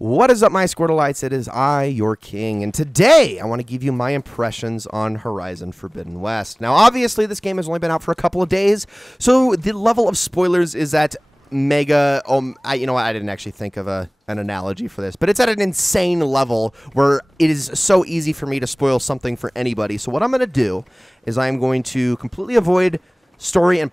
What is up, my Squirtleites? It is I, your king, and today I want to give you my impressions on Horizon Forbidden West. Now, obviously, this game has only been out for a couple of days, so the level of spoilers is at mega. Um, I, you know what? I didn't actually think of a an analogy for this, but it's at an insane level where it is so easy for me to spoil something for anybody. So what I'm going to do is I am going to completely avoid story and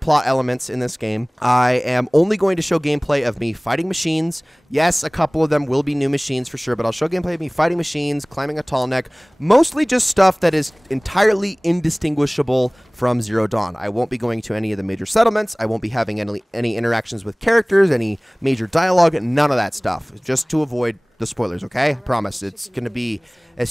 plot elements in this game. I am only going to show gameplay of me fighting machines. Yes, a couple of them will be new machines for sure, but I'll show gameplay of me fighting machines, climbing a tall neck, mostly just stuff that is entirely indistinguishable from Zero Dawn. I won't be going to any of the major settlements. I won't be having any, any interactions with characters, any major dialogue, none of that stuff, just to avoid the spoilers, okay? I promise. It's going to be as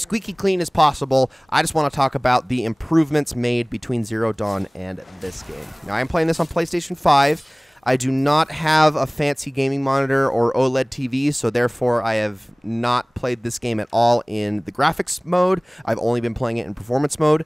squeaky clean as possible. I just want to talk about the improvements made between Zero Dawn and this game. Now, I am playing this on PlayStation 5. I do not have a fancy gaming monitor or OLED TV, so therefore I have not played this game at all in the graphics mode. I've only been playing it in performance mode.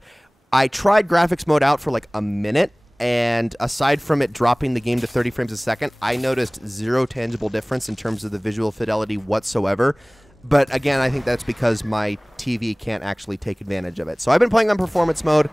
I tried graphics mode out for like a minute and aside from it dropping the game to 30 frames a second, I noticed zero tangible difference in terms of the visual fidelity whatsoever. But again, I think that's because my TV can't actually take advantage of it. So I've been playing on performance mode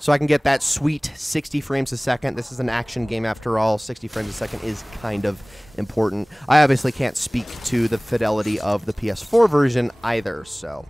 so I can get that sweet 60 frames a second. This is an action game after all. 60 frames a second is kind of important. I obviously can't speak to the fidelity of the PS4 version either, so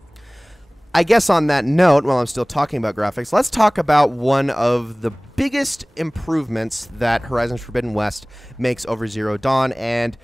I guess on that note, while I'm still talking about graphics, let's talk about one of the biggest improvements that Horizon Forbidden West makes over Zero Dawn, and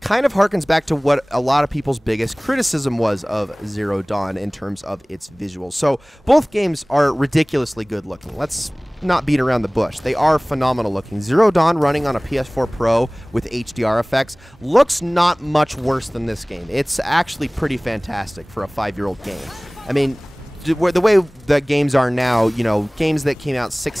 kind of harkens back to what a lot of people's biggest criticism was of Zero Dawn in terms of its visuals. So both games are ridiculously good looking. Let's not beat around the bush. They are phenomenal looking. Zero Dawn running on a PS4 Pro with HDR effects looks not much worse than this game. It's actually pretty fantastic for a five-year-old game. I mean, the way the games are now, you know, games that came out six,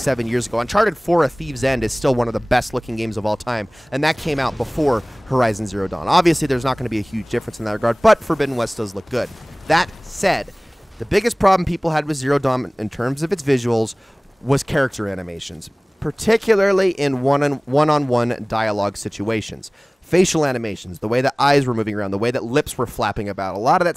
seven years ago, Uncharted 4: A Thief's End is still one of the best looking games of all time, and that came out before Horizon Zero Dawn. Obviously, there's not going to be a huge difference in that regard, but Forbidden West does look good. That said, the biggest problem people had with Zero Dawn in terms of its visuals was character animations, particularly in one-on-one dialogue situations facial animations, the way that eyes were moving around, the way that lips were flapping about. A lot of that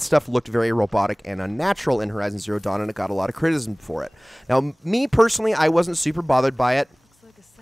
stuff looked very robotic and unnatural in Horizon Zero Dawn, and it got a lot of criticism for it. Now, me personally, I wasn't super bothered by it.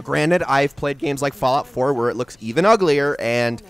Granted, I've played games like Fallout 4 where it looks even uglier, and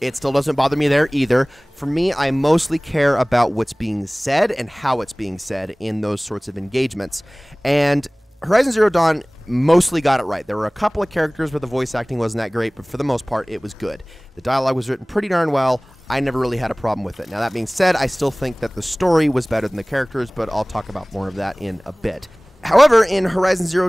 it still doesn't bother me there either. For me, I mostly care about what's being said and how it's being said in those sorts of engagements. And Horizon Zero Dawn mostly got it right. There were a couple of characters where the voice acting wasn't that great, but for the most part, it was good. The dialogue was written pretty darn well. I never really had a problem with it. Now, that being said, I still think that the story was better than the characters, but I'll talk about more of that in a bit. However, in Horizon Zero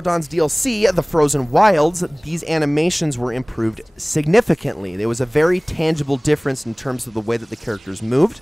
Dawn's DLC, The Frozen Wilds, these animations were improved significantly. There was a very tangible difference in terms of the way that the characters moved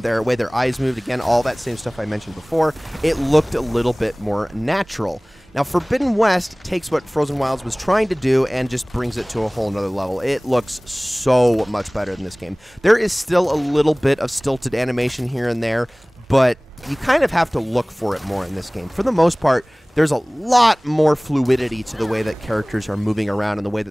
their way their eyes moved again all that same stuff i mentioned before it looked a little bit more natural now, Forbidden West takes what Frozen Wilds was trying to do and just brings it to a whole nother level. It looks so much better than this game. There is still a little bit of stilted animation here and there, but you kind of have to look for it more in this game. For the most part, there's a lot more fluidity to the way that characters are moving around and the way that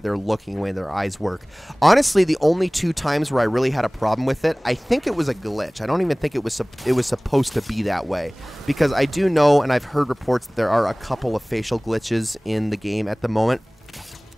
they're looking, the way their eyes work. Honestly, the only two times where I really had a problem with it, I think it was a glitch. I don't even think it was it was supposed to be that way because I do know and I've heard reports that there are a couple of facial glitches in the game at the moment.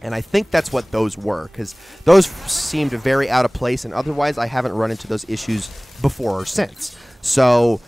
And I think that's what those were, because those seemed very out of place, and otherwise I haven't run into those issues before or since. So,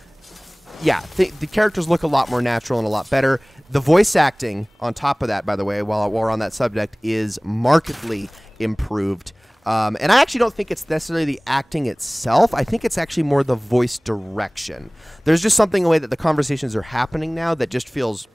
yeah, th the characters look a lot more natural and a lot better. The voice acting, on top of that, by the way, while, we're on that subject, is markedly improved. Um, and I actually don't think it's necessarily the acting itself. I think it's actually more the voice direction. There's just something the way that the conversations are happening now that just feels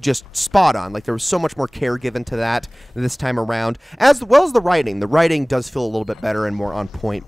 just spot on. Like there was so much more care given to that this time around, as well as the writing. The writing does feel a little bit better and more on point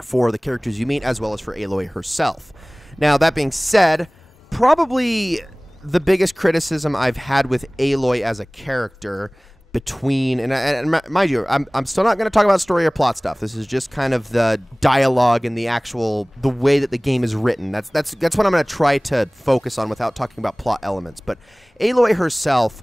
for the characters you meet, as well as for Aloy herself. Now, that being said, probably the biggest criticism I've had with Aloy as a character between and, and, mind you I'm, I'm still not going to talk about story or plot stuff. This is just kind of the dialogue and the actual the way that the game is written. That's that's that's what i'm going to try to focus on without talking about plot elements. But aloy herself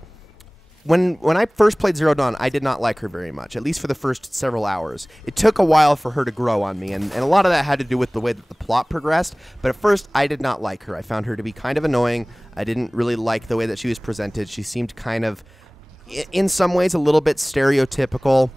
when when I first played Zero Dawn, I did not like her very much, at least for the first several hours. It took a while for her to grow on me, and, and a lot of that had to do with the way that the plot progressed. But at first, I did not like her. I found her to be kind of annoying. I didn't really like the way that she was presented. She seemed kind of, in some ways, a little bit stereotypical.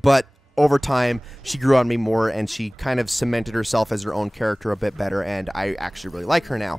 But over time, she grew on me more, and she kind of cemented herself as her own character a bit better, and I actually really like her now.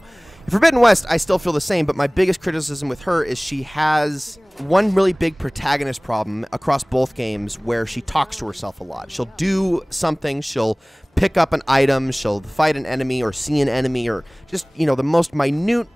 Forbidden West, I still feel the same, but my biggest criticism with her is she has one really big protagonist problem across both games where she talks to herself a lot. She'll do something, she'll pick up an item, she'll fight an enemy or see an enemy or just, you know, the most minute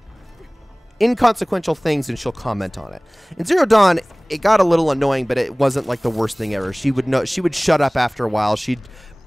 inconsequential things and she'll comment on it. In Zero Dawn, it got a little annoying, but it wasn't like the worst thing ever. She would know she would shut up after a while. She'd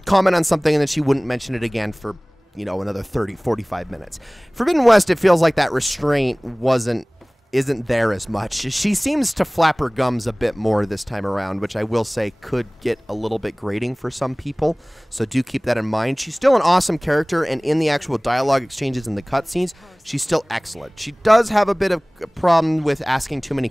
comment on something and then she wouldn't mention it again for, you know, another 30, 45 minutes. Forbidden West, it feels like that restraint wasn't isn't there as much. She seems to flap her gums a bit more this time around, which I will say could get a little bit grating for some people. So do keep that in mind. She's still an awesome character, and in the actual dialogue exchanges and the cutscenes, she's still excellent. She does have a bit of a problem with asking too many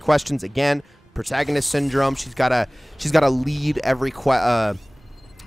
questions. Again, protagonist syndrome. She's got to she's got to lead every uh,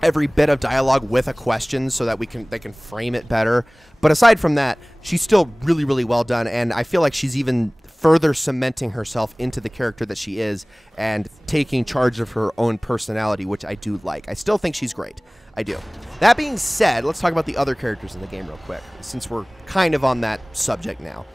every bit of dialogue with a question so that we can they can frame it better. But aside from that, she's still really really well done, and I feel like she's even further cementing herself into the character that she is and taking charge of her own personality, which I do like. I still think she's great. I do. That being said, let's talk about the other characters in the game real quick, since we're kind of on that subject now.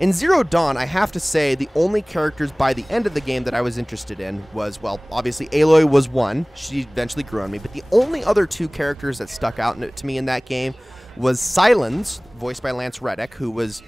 In Zero Dawn, I have to say the only characters by the end of the game that I was interested in was, well, obviously Aloy was one. She eventually grew on me. But the only other two characters that stuck out to me in that game was Sylens, voiced by Lance Reddick, who was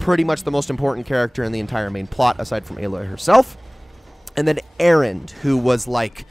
pretty much the most important character in the entire main plot, aside from Aloy herself. And then Erend, who was like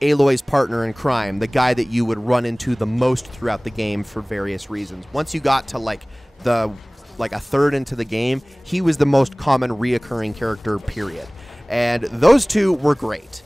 Aloy's partner in crime, the guy that you would run into the most throughout the game for various reasons. Once you got to like the like a third into the game, he was the most common reoccurring character, period. And those two were great.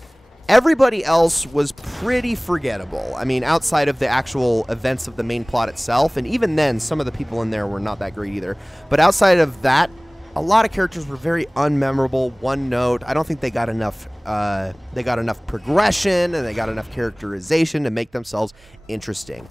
Everybody else was pretty forgettable. I mean, outside of the actual events of the main plot itself, and even then, some of the people in there were not that great either. But outside of that, a lot of characters were very unmemorable, one note. I don't think they got enough. Uh, they got enough progression and they got enough characterization to make themselves interesting.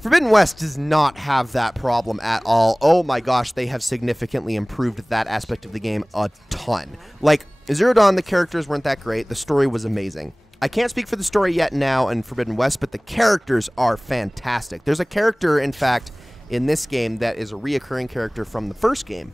Forbidden West does not have that problem at all. Oh my gosh, they have significantly improved that aspect of the game a ton. Like, Zero Dawn, the characters weren't that great. The story was amazing. I can't speak for the story yet now in Forbidden West, but the characters are fantastic. There's a character, in fact, in this game that is a reoccurring character from the first game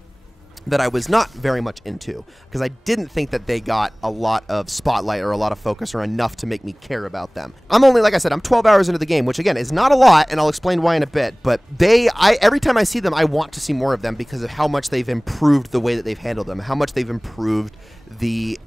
that I was not very much into because I didn't think that they got a lot of spotlight or a lot of focus or enough to make me care about them. I'm only like I said, I'm 12 hours into the game, which again is not a lot, and I'll explain why in a bit. But they, I every time I see them, I want to see more of them because of how much they've improved the way that they've handled them, how much they've improved the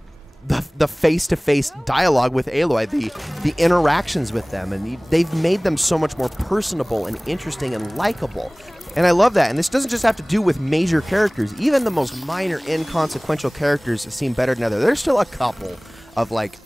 the, the face-to-face dialogue with Aloy, the the interactions with them, and they've made them so much more personable and interesting and likable. And I love that. And this doesn't just have to do with major characters. Even the most minor, inconsequential characters seem better than other. There's still a couple of like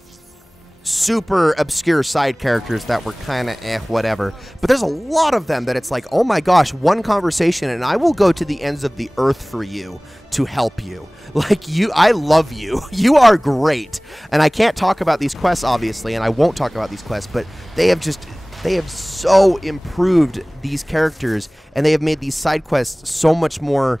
super obscure side characters that were kind of eh, whatever. But there's a lot of them that it's like, oh my gosh, one conversation and I will go to the ends of the earth for you to help you. Like you, I love you. You are great. And I can't talk about these quests, obviously, and I won't talk about these quests, but they have just they have so improved these characters and they have made these side quests so much more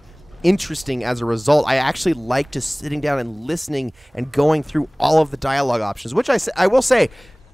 interesting as a result. I actually like just sitting down and listening and going through all of the dialogue options, which I, I will say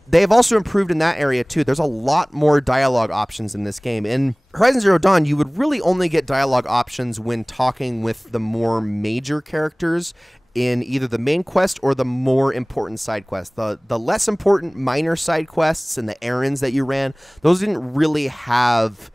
they have also improved in that area too. There's a lot more dialogue options in this game. In Horizon Zero Dawn, you would really only get dialogue options when talking with the more major characters in either the main quest or the more important side quests. The the less important minor side quests and the errands that you ran, those didn't really have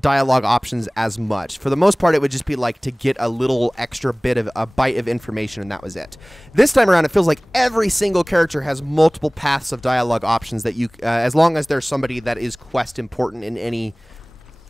dialogue options as much. For the most part, it would just be like to get a little extra bit of a bite of information, and that was it. This time around, it feels like every single character has multiple paths of dialogue options that you, uh, as long as there's somebody that is quest important in any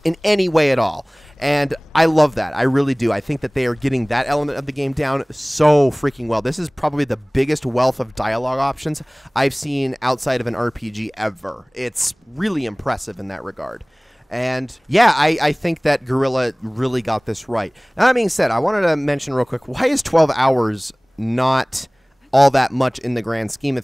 in any way at all. And I love that. I really do. I think that they are getting that element of the game down so freaking well. This is probably the biggest wealth of dialogue options I've seen outside of an RPG ever. It's really impressive in that regard. And yeah, I, I think that Guerrilla really got this right. Now, that being said, I wanted to mention real quick why is 12 hours not all that much in the grand scheme of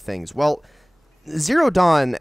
things. Well, Zero Dawn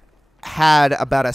had about a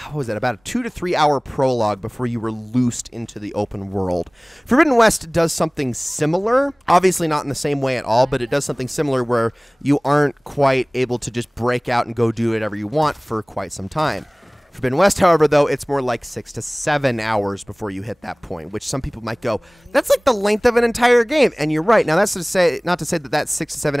what was it about a two to three hour prologue before you were loosed into the open world. Forbidden West does something similar, obviously not in the same way at all, but it does something similar where you aren't quite able to just break out and go do whatever you want for quite some time. Forbidden West, however, though, it's more like six to seven hours before you hit that point, which some people might go, that's like the length of an entire game. And you're right. Now, that's to say, not to say that that six to seven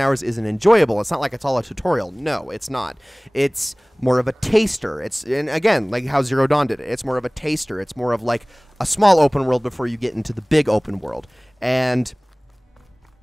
hours isn't enjoyable. It's not like it's all a tutorial. No, it's not. It's more of a taster. It's and again, like how Zero Dawn did it. It's more of a taster. It's more of like a small open world before you get into the big open world. And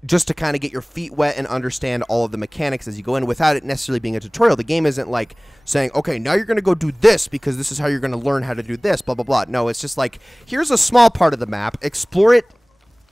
just to kind of get your feet wet and understand all of the mechanics as you go in without it necessarily being a tutorial. The game isn't like saying, okay, now you're going to go do this because this is how you're going to learn how to do this, blah, blah, blah. No, it's just like, here's a small part of the map. Explore it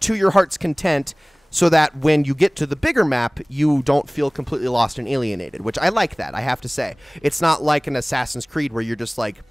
to your heart's content so that when you get to the bigger map, you don't feel completely lost and alienated, which I like that, I have to say. It's not like an Assassin's Creed where you're just like,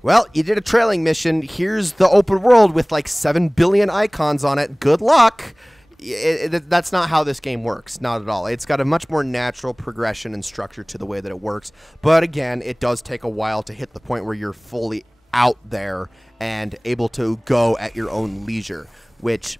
well, you did a trailing mission. Here's the open world with like 7 billion icons on it. Good luck it, it, that's not how this game works. Not at all. It's got a much more natural progression and structure to the way that it works. But again, it does take a while to hit the point where you're fully out there and able to go at your own leisure, which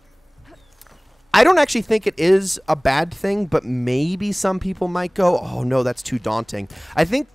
I don't actually think it is a bad thing, but maybe some people might go, oh no, that's too daunting. I think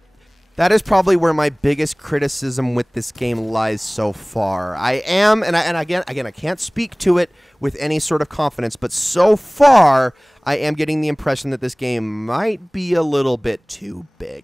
that is probably where my biggest criticism with this game lies so far. I am, and, I, and again, again, I can't speak to it with any sort of confidence, but so far, I am getting the impression that this game might be a little bit too big.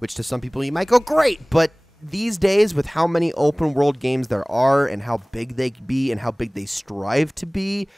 Which to some people you might go, great, but these days with how many open world games there are and how big they be and how big they strive to be,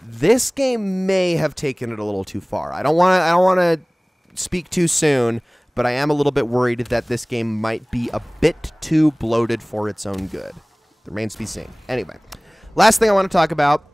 this game may have taken it a little too far. I don't want to. I don't want to speak too soon but I am a little bit worried that this game might be a bit too bloated for its own good. It remains to be seen. Anyway, last thing I want to talk about,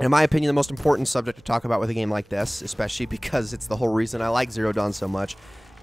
in my opinion, the most important subject to talk about with a game like this, especially because it's the whole reason I like Zero Dawn so much,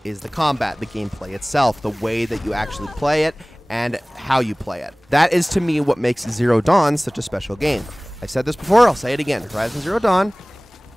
is the combat, the gameplay itself, the way that you actually play it, and how you play it. That is, to me, what makes Zero Dawn such a special game. I've said this before, I'll say it again. Horizon Zero Dawn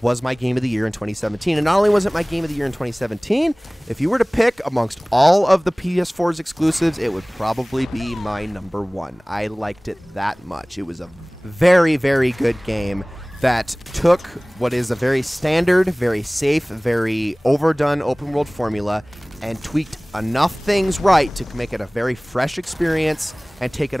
was my game of the year in 2017. And not only was it my game of the year in 2017, if you were to pick amongst all of the PS4's exclusives, it would probably be my number one. I liked it that much. It was a very, very good game that took what is a very standard, very safe, very overdone open world formula and tweaked enough things right to make it a very fresh experience and take it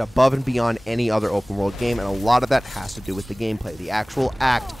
above and beyond any other open world game. And a lot of that has to do with the gameplay. The actual act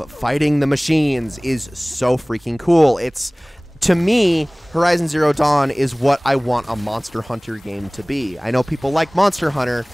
of fighting the machines is so freaking cool. It's to me, Horizon Zero Dawn is what I want a Monster Hunter game to be. I know people like Monster Hunter.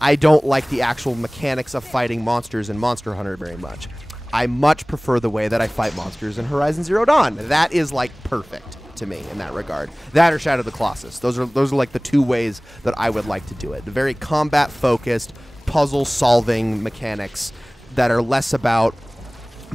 I don't like the actual mechanics of fighting monsters in Monster Hunter very much. I much prefer the way that I fight monsters in Horizon Zero Dawn. That is like perfect to me in that regard. That or Shadow of the Colossus. Those are those are like the two ways that I would like to do it. The very combat focused, puzzle solving mechanics that are less about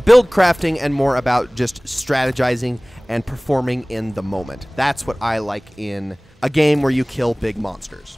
build crafting and more about just strategizing and performing in the moment. That's what I like in a game where you kill big monsters.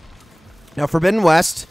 Now, Forbidden West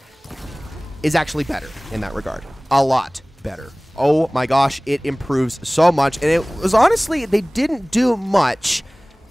is actually better in that regard. A lot better. Oh my gosh, it improves so much. And it was honestly, they didn't do much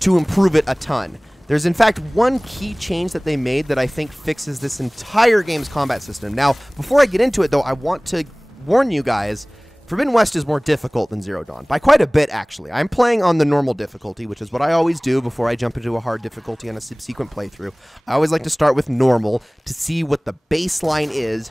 to improve it a ton. There's in fact one key change that they made that I think fixes this entire game's combat system. Now, before I get into it though, I want to warn you guys Forbidden West is more difficult than Zero Dawn, by quite a bit, actually. I'm playing on the normal difficulty, which is what I always do before I jump into a hard difficulty on a subsequent playthrough. I always like to start with normal to see what the baseline is,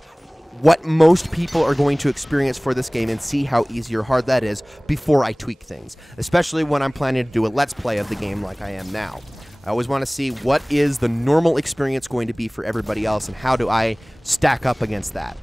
what most people are going to experience for this game, and see how easy or hard that is before I tweak things, especially when I'm planning to do a Let's Play of the game like I am now. I always want to see what is the normal experience going to be for everybody else, and how do I stack up against that.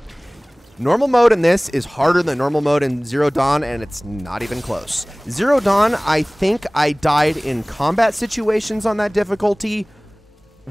Normal mode in this is harder than normal mode in Zero Dawn, and it's not even close. Zero Dawn, I think I died in combat situations on that difficulty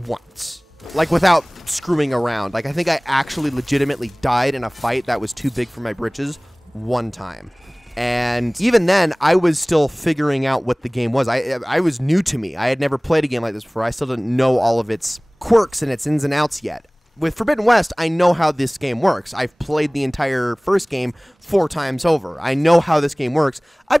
once. Like, without screwing around. Like, I think I actually legitimately died in a fight that was too big for my britches one time. And even then, I was still figuring out what the game was. I, I was new to me. I had never played a game like this before. I still didn't know all of its quirks and its ins and outs yet. With Forbidden West, I know how this game works. I've played the entire first game four times over. I know how this game works. I've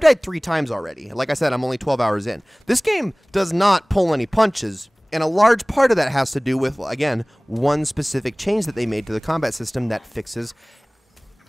died three times already. Like I said, I'm only 12 hours in. This game does not pull any punches, and a large part of that has to do with, again, one specific change that they made to the combat system that fixes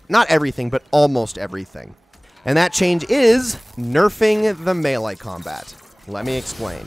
not everything, but almost everything. And that change is nerfing the melee combat. Let me explain.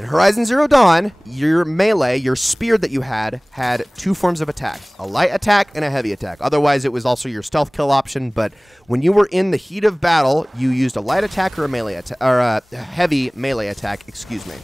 In Horizon Zero Dawn, your melee, your spear that you had, had two forms of attack. A light attack and a heavy attack. Otherwise, it was also your stealth kill option, but when you were in the heat of battle, you used a light attack or a melee attack, or a heavy melee attack, excuse me.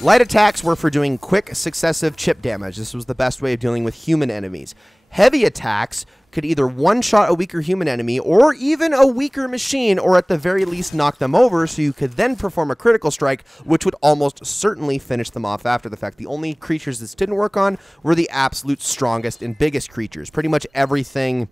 Light attacks were for doing quick, successive chip damage. This was the best way of dealing with human enemies. Heavy attacks could either one-shot a weaker human enemy or even a weaker machine or at the very least knock them over so you could then perform a critical strike which would almost certainly finish them off after the fact. The only creatures this didn't work on were the absolute strongest and biggest creatures. Pretty much everything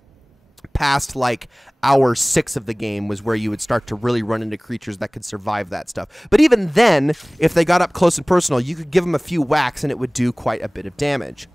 past like hour six of the game was where you would start to really run into creatures that could survive that stuff. But even then, if they got up close and personal, you could give them a few whacks and it would do quite a bit of damage.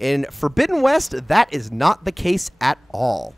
In Forbidden West, that is not the case at all.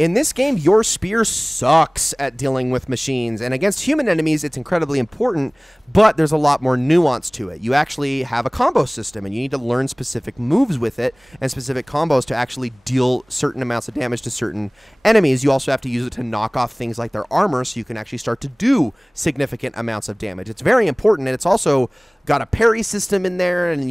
In this game, your spear sucks at dealing with machines, and against human enemies, it's incredibly important, but there's a lot more nuance to it. You actually have a combo system, and you need to learn specific moves with it and specific combos to actually deal certain amounts of damage to certain enemies. You also have to use it to knock off things like their armor so you can actually start to do significant amounts of damage. It's very important, and it's also got a parry system in there and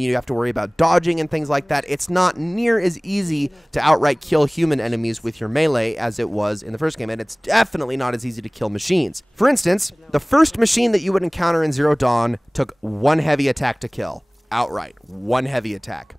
you have to worry about dodging and things like that. It's not near as easy to outright kill human enemies with your melee as it was in the first game, and it's definitely not as easy to kill machines. For instance, the first machine that you would encounter in Zero Dawn took one heavy attack to kill. Outright. One heavy attack.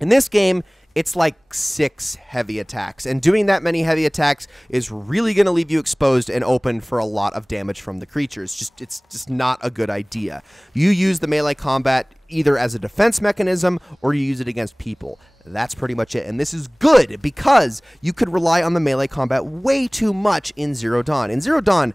In this game, it's like six heavy attacks. And doing that many heavy attacks is really going to leave you exposed and open for a lot of damage from the creatures. Just It's just not a good idea. You use the melee combat either as a defense mechanism or you use it against people. That's pretty much it. And this is good because you could rely on the melee combat way too much in Zero Dawn. In Zero Dawn,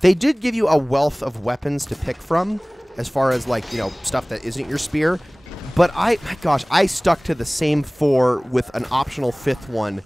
they did give you a wealth of weapons to pick from as far as like, you know, stuff that isn't your spear. But I, my gosh, I stuck to the same four with an optional fifth one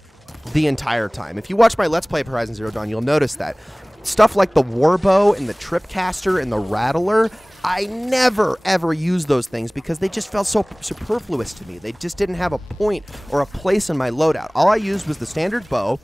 the entire time. If you watch my Let's Play of Horizon Zero Dawn, you'll notice that. Stuff like the Warbow and the Tripcaster and the Rattler, I never, ever used those things because they just felt so superfluous to me. They just didn't have a point or a place in my loadout. All I used was the standard bow,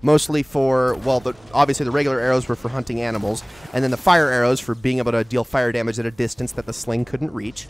mostly for, well, the, obviously the regular arrows were for hunting animals, and then the fire arrows for being able to deal fire damage at a distance that the sling couldn't reach.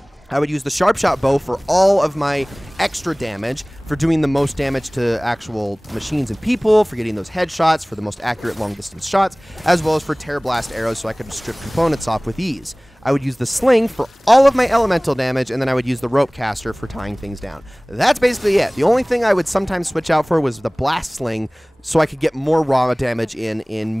I would use the Sharp Shot Bow for all of my extra damage, for doing the most damage to actual machines and people, for getting those headshots, for the most accurate long-distance shots, as well as for Tear Blast arrows so I could strip components off with ease. I would use the Sling for all of my elemental damage, and then I would use the Rope Caster for tying things down. That's basically it. The only thing I would sometimes switch out for was the Blast Sling, so I could get more raw damage in in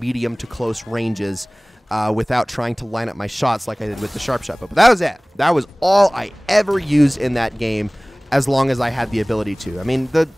medium to close ranges uh, without trying to line up my shots like I did with the sharp shot. But that was it. That was all I ever used in that game as long as I had the ability to. I mean, the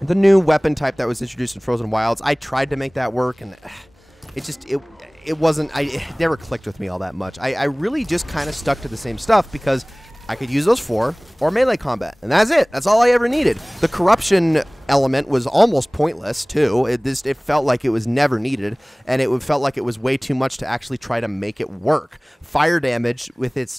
the new weapon type that was introduced in Frozen Wilds, I tried to make that work, and it just it it wasn't. I it never clicked with me all that much. I, I really just kind of stuck to the same stuff because I could use those four or melee combat. And that's it. That's all I ever needed. The corruption element was almost pointless, too. It, this, it felt like it was never needed, and it felt like it was way too much to actually try to make it work. Fire damage, with its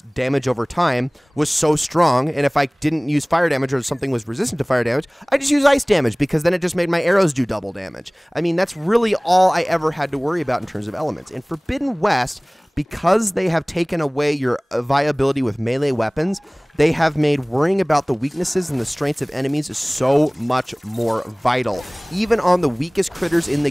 damage over time, was so strong, and if I didn't use fire damage or something was resistant to fire damage, I just use ice damage, because then it just made my arrows do double damage. I mean, that's really all I ever had to worry about in terms of elements. In Forbidden West, because they have taken away your uh, viability with melee weapons, they have made worrying about the weaknesses and the strengths of enemies so much more vital. Even on the weakest critters in the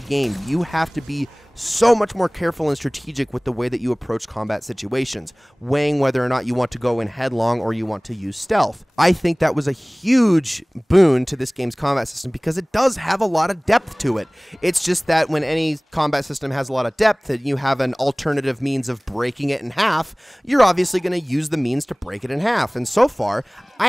game, you have to be so much more careful and strategic with the way that you approach combat situations, weighing whether or not you want to go in headlong or you want to use stealth. I think that was a huge boon to this game's combat system because it does have a lot of depth to it. It's just that when any combat system has a lot of depth and you have an alternative means of breaking it in half, you're obviously going to use the means to break it in half. And so far, I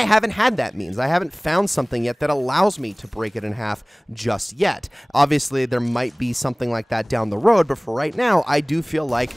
haven't had that means. I haven't found something yet that allows me to break it in half just yet. Obviously, there might be something like that down the road but for right now, I do feel like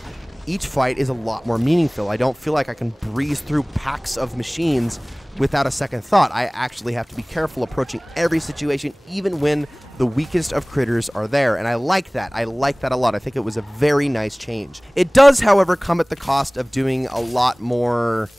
each fight is a lot more meaningful. I don't feel like I can breeze through packs of machines without a second thought. I actually have to be careful approaching every situation, even when the weakest of critters are there. And I like that. I like that a lot. I think it was a very nice change. It does, however, come at the cost of doing a lot more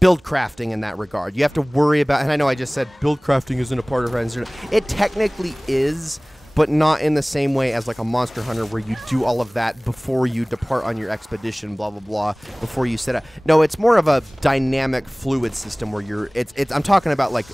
build crafting in that regard. You have to worry about, and I know I just said build crafting isn't a part of Horizon Zero. It technically is, but not in the same way as like a Monster Hunter where you do all of that before you depart on your expedition, blah blah blah, before you set up. No, it's more of a dynamic, fluid system where you're. It's it's. I'm talking about like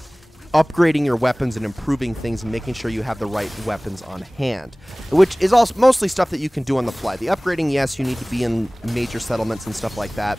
upgrading your weapons and improving things and making sure you have the right weapons on hand, which is also mostly stuff that you can do on the fly. The upgrading, yes, you need to be in major settlements and stuff like that.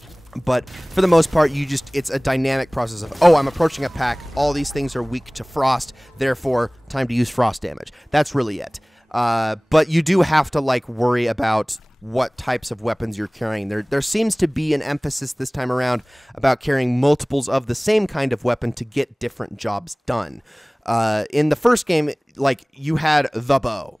But for the most part, you just it's a dynamic process of oh, I'm approaching a pack. All these things are weak to frost, therefore time to use frost damage. That's really it. Uh, but you do have to like worry about what types of weapons you're carrying. There, there seems to be an emphasis this time around about carrying multiples of the same kind of weapon to get different jobs done. Uh, in the first game, like you had the bow,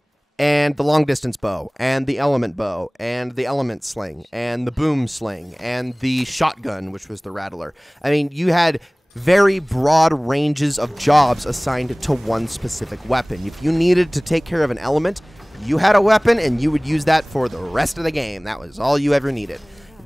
and the long distance bow, and the element bow, and the element sling, and the boom sling, and the shotgun, which was the rattler. I mean, you had very broad ranges of jobs assigned to one specific weapon. If you needed to take care of an element, you had a weapon and you would use that for the rest of the game. That was all you ever needed.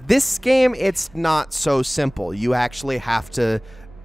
This game, it's not so simple. You actually have to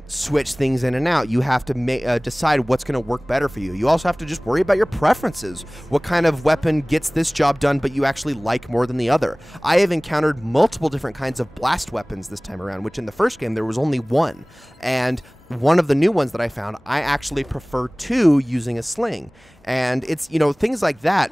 switch things in and out. You have to uh, decide what's going to work better for you. You also have to just worry about your preferences. What kind of weapon gets this job done, but you actually like more than the other? I have encountered multiple different kinds of blast weapons this time around, which in the first game there was only one. And one of the new ones that I found, I actually prefer to using a sling. And it's, you know, things like that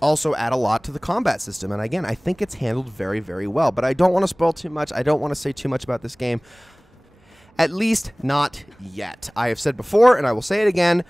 also add a lot to the combat system. And again, I think it's handled very, very well. But I don't want to spoil too much. I don't want to say too much about this game. At least not yet. I have said before, and I will say it again,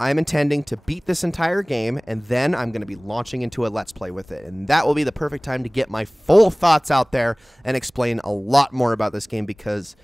I'm intending to beat this entire game, and then I'm going to be launching into a Let's Play with it. And that will be the perfect time to get my full thoughts out there and explain a lot more about this game because,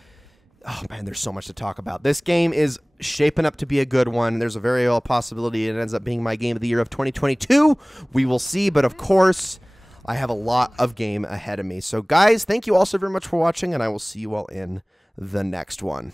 oh man, there's so much to talk about. This game is shaping up to be a good one. There's a very real possibility it ends up being my game of the year of 2022. We will see, but of course, I have a lot of game ahead of me. So, guys, thank you all so very much for watching, and I will see you all in the next one.